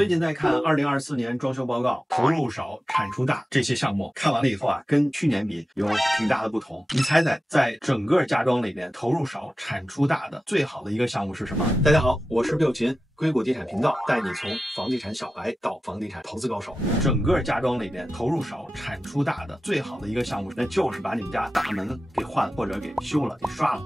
最近在看二零二四年装修报告，投入少，产出大这些项目，看完了以后啊，跟去年比有挺大的不同。你猜猜，在整个家装里面，投入少，产出大的最好的一个项目是什么？大家好，我是六琴。硅谷地产频道带你从房地产小白到房地产投资高手。整个家装里面投入少、产出大的最好的一个项目，那就是把你们家大门给换或者给修了、给刷了。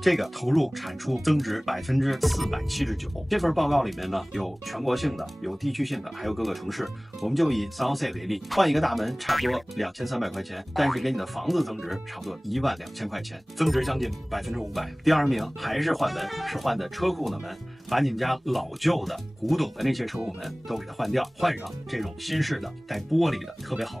这个投入产出增值百分之四百七十九。这份报告里面呢，有全国性的、有地区性的，还有各个城市。我们就以三 C 为例，换一个大门差不多两千三百块钱，但是给你的房子增值差不多一万两千块钱，增值将近百分之五百。第二名还是换门，是换的车库的门，把你们家老旧的。古董的那些车库门都给它换掉，换上这种新式的带玻璃的特别好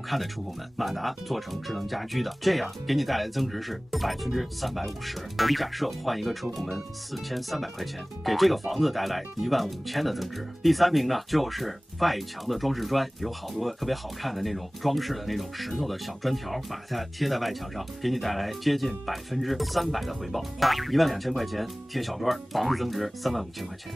看的车库门。马达做成智能家居的，这样给你带来的增值是百分之三百五十。我们假设换一个车库门四千三百块钱，给这个房子带来一万五千的增值。第三名呢，就是外墙的装饰砖，有好多特别好看的那种装饰的那种石头的小砖条，把它贴在外墙上，给你带来接近百分之三百的回报。花一万两千块钱贴小砖，房子增值三万五千块钱。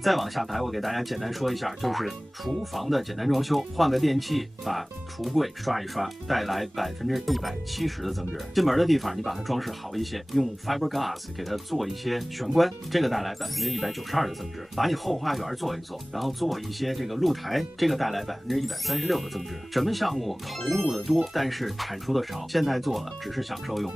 再往下排，我给大家简单说一下，就是厨房的简单装修，换个电器，把橱柜刷一刷，带来百分之一百七十的增值。进门的地方你把它装饰好一些，用 fiberglass 给它做一些玄关，这个带来百分之一百九十二的增值。把你后花园做一做，然后做一些这个露台，这个带来百分之一百三十六的增值。什么项目投入的多，但是产出的少？现在做了只是享受用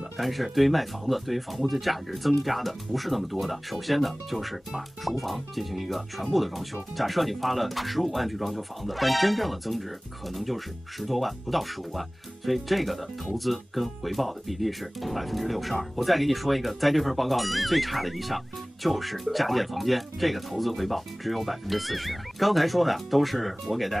的，但是对于卖房子，对于房屋的价值增加的不是那么多的。首先呢，就是把厨房进行一个全部的装修。假设你花了十五万去装修房子，但真正的增值可能就是十多万，不到十五万。所以这个的投资跟回报的比例是百分之六十二。我再给你说一个，在这份报告里面最差的一项就是家电房间，这个投资回报只有百分之四十。刚才说的都是我给大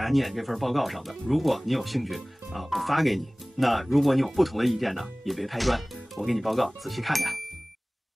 家念这份报告上的。如果你有兴趣啊，我发给你。那如果你有不同的意见呢，也别拍砖，我给你报告，仔细看看。